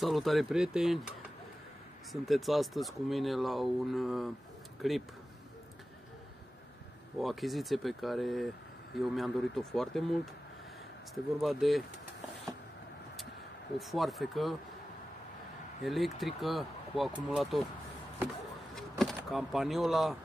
Salutare prieteni! Sunteți astăzi cu mine la un uh, clip, o achiziție pe care eu mi-am dorit-o foarte mult. Este vorba de o foarfecă electrică cu acumulator Campaniola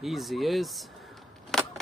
Easy S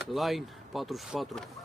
Line 44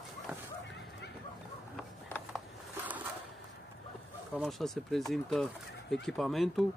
Cam așa se prezintă echipamentul.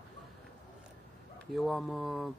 Eu am, uh,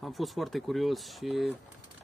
am fost foarte curios și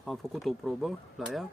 am făcut o probă la ea.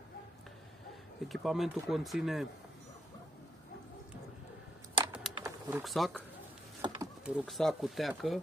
Echipamentul conține rucsac, rucsac cu teacă.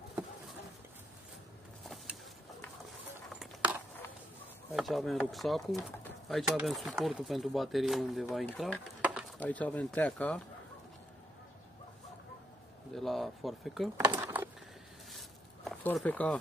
Aici avem rucsacul, aici avem suportul pentru baterie unde va intra, aici avem teaca de la foarfecă. Foarfeca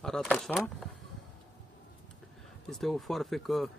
arată așa. Este o foarfecă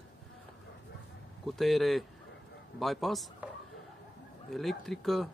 cu tăiere bypass electrică,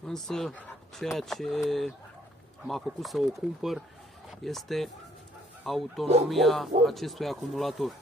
însă ceea ce m-a făcut să o cumpăr este autonomia acestui acumulator.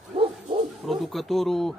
Producătorul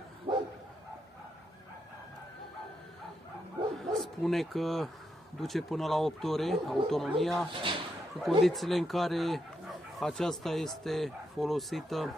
spune că duce până la 8 ore autonomia, în condițiile în care aceasta este folosită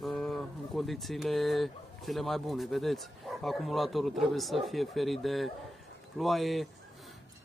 uh, în condițiile cele mai bune. Vedeți, acumulatorul trebuie să fie ferit de ploaie,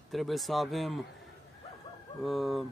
trebuie să avem uh,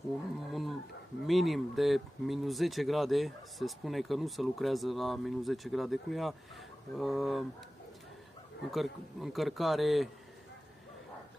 un, un minim de minus 10 grade, se spune că nu se lucrează la minus 10 grade cu ea, uh, încăr încărcare,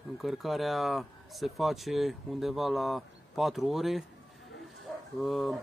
încărcarea se face undeva la 4 ore, uh,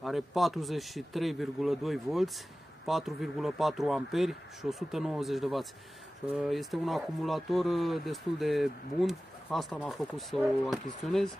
are 43,2 volți, 4,4 amperi și 190 de W. Uh, este un acumulator uh, destul de bun, asta m-a făcut să o achiziționez.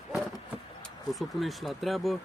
O să o punem și la treabă.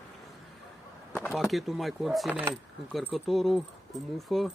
Pachetul mai conține încărcătorul cu mufă,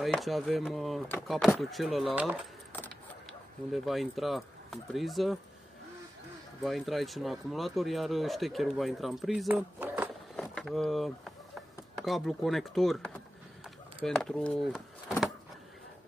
Aici avem uh, capătul celălalt, unde va intra în priză. Va intra aici în acumulator, iar ștecherul va intra în priză. Uh, cablu conector pentru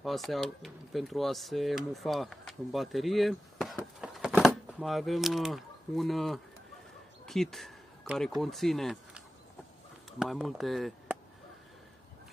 a se, pentru a se mufa în baterie. Mai avem uh, un kit care conține mai multe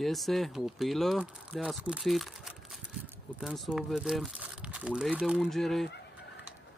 piese, o pilă de ascuțit, putem să o vedem, ulei de ungere,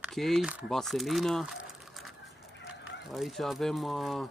chei, vaselină, aici avem uh,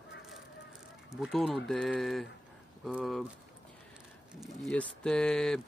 butonul de uh, este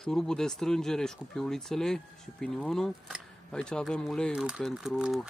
șurubul de strângere și cu piulițele și pinionul. Aici avem uleiul pentru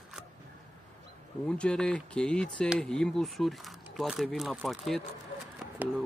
ungere, cheițe, imbusuri, toate vin la pachet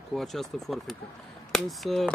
cu această forfecă. Însă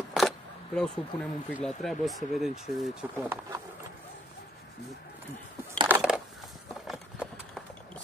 vreau să o punem un pic la treabă să vedem ce, ce poate.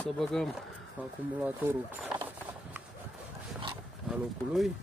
Să băgăm acumulatorul la locul lui.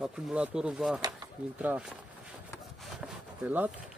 Acumulatorul va intra pe lat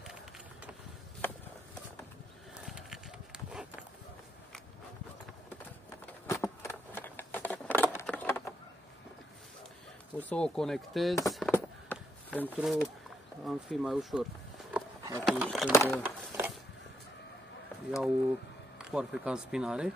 să o conectez pentru a fi mai ușor atunci când iau foarte ca în spinare.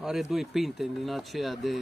Are doi pinte din aceea de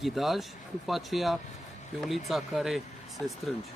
ghidaj, după aceea piulița care se strânge.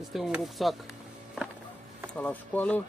Este un rucsac ca la școală.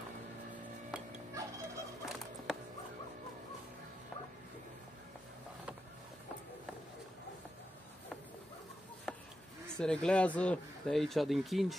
Se reglează de aici din chingi.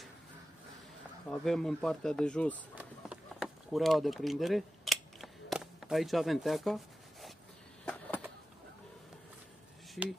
Avem în partea de jos cureaua de prindere. Aici avem teaca. Și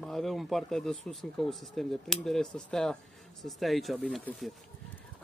mai avem în partea de sus încă un sistem de prindere să stea să stea aici bine pe piept.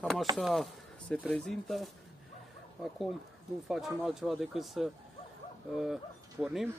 Cam așa se prezintă. Acum nu facem altceva decât să uh, pornim.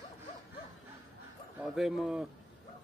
Avem uh,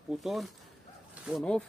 buton on-off.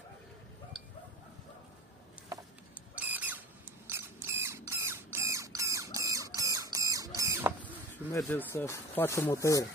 Și mergem să facem o tăiere.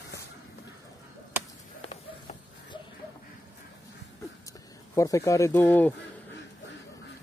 Foarte care două,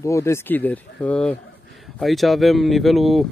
două deschideri. Uh, aici avem nivelul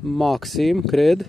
maxim, cred,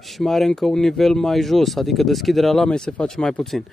și mai are încă un nivel mai jos, adică deschiderea lamei se face mai puțin.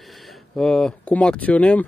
Uh, cum acționăm?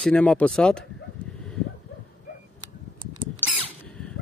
Ținem apăsat.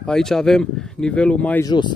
Aici avem nivelul mai jos,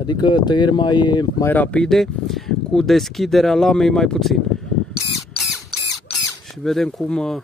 adică tăieri mai, mai rapide, cu deschiderea lamei mai puțin. Și vedem cum, uh,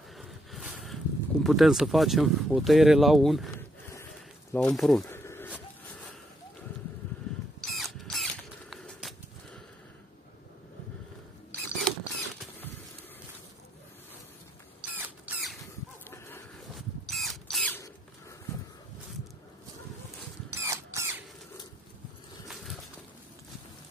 cum putem să facem o tăiere la un, la un prun.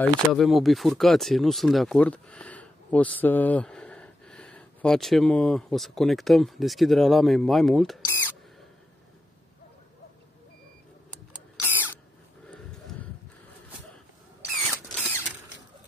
Aici avem o bifurcație, nu sunt de acord. O să facem, o să conectăm deschiderea lamei mai mult.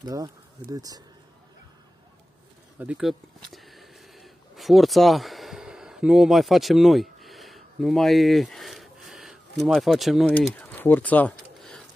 Da, vedeți? Adică forța nu o mai facem noi. Nu mai, nu mai facem noi forța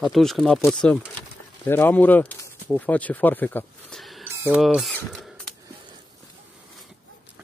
atunci când apăsăm pe ramură o face farfeca. Uh,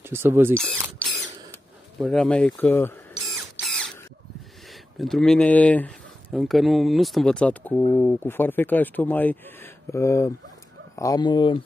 ce să vă zic? Părerea mea e că pentru mine încă nu, nu sunt învățat cu, cu farfeca și tocmai uh, am uh,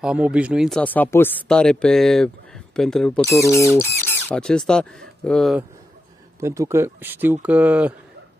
am obișnuința să apăs tare pe, pe întrerupătorul acesta uh, pentru că știu că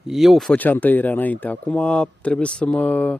eu făceam tăierea înainte. Acum trebuie să mă,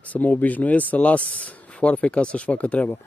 să mă obișnuiesc să las foarfe ca să-și facă treaba.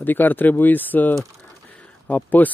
Adică ar trebui să apăs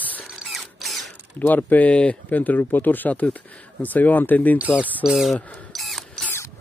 doar pe, pe întrerupător și atât. Însă eu am tendința să,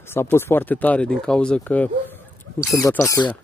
să apăs foarte tare din cauza că nu sunt învățat cu ea.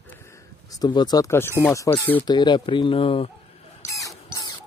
Sunt învățat ca și cum aș face eu tăierea prin uh,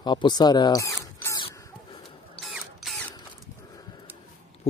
apăsarea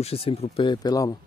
pur și simplu pe, pe lamă.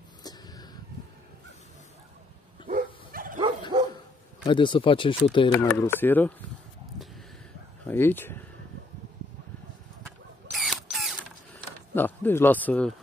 Haideți să facem și o tăiere mai grosieră. Aici. Da, deci lasă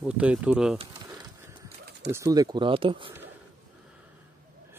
o tăietură destul de curată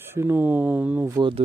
și nu, nu văd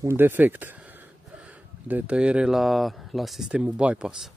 un defect de tăiere la, la sistemul bypass.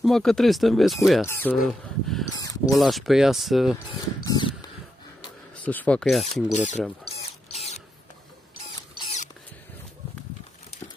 Numai că trebuie să te înveți cu ea, să o lași pe ea să să-și facă ea singură treaba.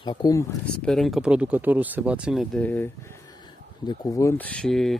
Acum sperăm că producătorul se va ține de, de cuvânt și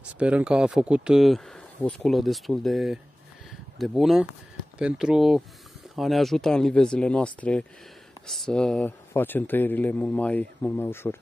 sperăm că a făcut uh, o sculă destul de, de bună pentru a ne ajuta în livezile noastre să facem tăierile mult mai, mult mai ușor.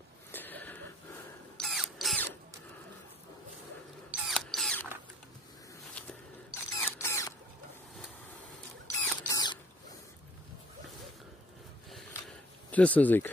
Ce să zic?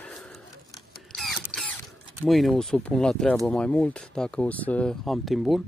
Mâine o să o pun la treabă mai mult, dacă o să am timp bun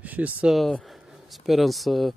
și să sperăm să,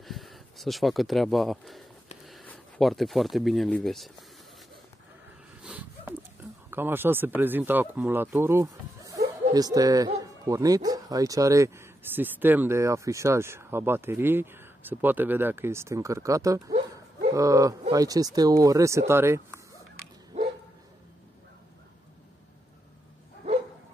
să-și facă treaba foarte, foarte bine în livezi. Cam așa se prezintă acumulatorul. Este pornit. Aici are sistem de afișaj a bateriei. Se poate vedea că este încărcată. Uh, aici este o resetare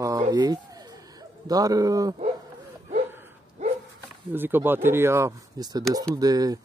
a ei. Dar uh, eu zic că bateria este destul de,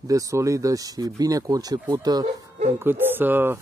de solidă și bine concepută încât să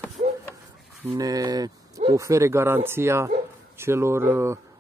ne ofere garanția celor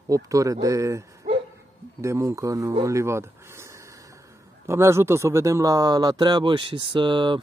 8 uh, ore de, de muncă în, în livadă. Doamne ajută să o vedem la, la treabă și să,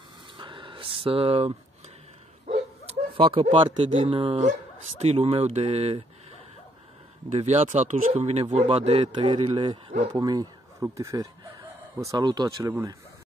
să facă parte din uh, stilul meu de, de viață atunci când vine vorba de tăierile la pomii fructiferi. Vă salut toate cele bune!